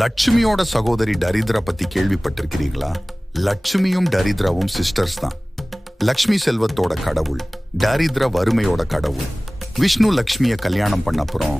லட்சுமியோட சகோதரி டரித்ரா பத்தி கேள்விப்பட்டிருக்கிறீங்களா லட்சுமியும் டரித்ராவும் சிஸ்டர்ஸ் தான். லக்ஷ்மி செல்வத்தோட கடவுள் டாரித்ரா வறுமையோட கடவுள். விஷ்ணு லக்ஷ்மிய கல்யாணம் பண்ண அப்புறம்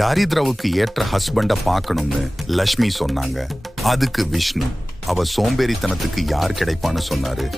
டாரித்ராவுக்கு ஏற்ற ஹஸ்பண்ட பார்க்கணும்னு லக்ஷ்மி சொன்னாங்க. அதுக்கு விஷ்ணு அவ சோம்பேறித்தனத்துக்கு யார் கிடைப்பான்னு சொன்னாரு.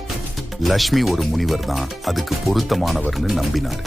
லக்ஷ்மி ஒரு முனிவர் தான் அதுக்கு பொருத்தமானவர்னு நம்பினாரு.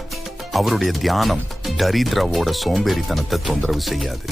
அவருடைய தியானம் டரித்ராவோட சோம்பேறித்தனத்தை தொந்தரவு செய்யாது.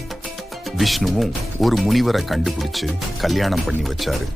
விஷ்ணுவும் ஒரு முனிவரை கண்டுபிடிச்சு கல்யாணம் பண்ணி வச்சாரு.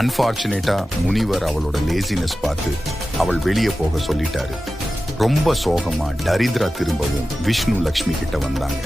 அன்பார்ச்சுனேட்டா முனிவர் அவளோட லேசினஸ் பார்த்து அவள் வெளியே போக சொல்லிட்டாரு. ரொம்ப சோகமா டரித்ரா திரும்பவும் விஷ்ணு லக்ஷ்மி கிட்ட வந்தாங்க.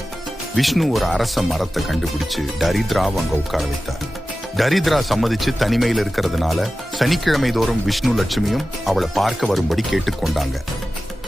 விஷ்ணு ஒரு அரச மரத்தை கண்டுபிடிச்சு டரித்ராவை அங்க உட்கார வைத்தார். தரித்ரா சம்மதிச்சு தனிமையில் இருக்கிறதுனால சனிக்கிழமை தோறும் விஷ்ணு லட்சுமியும் அவளை பார்க்க வரும்படி கேட்டுக்கொண்டாங்க.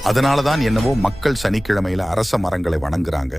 அதனாலதான் என்னவோ மக்கள் சனிக்கிழமையில அரச மரங்களை வணங்குறாங்க.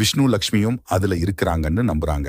விஷ்ணு லக்ஷ்மியும் அதுல இருக்கிறாங்கன்னு நம்புறாங்க.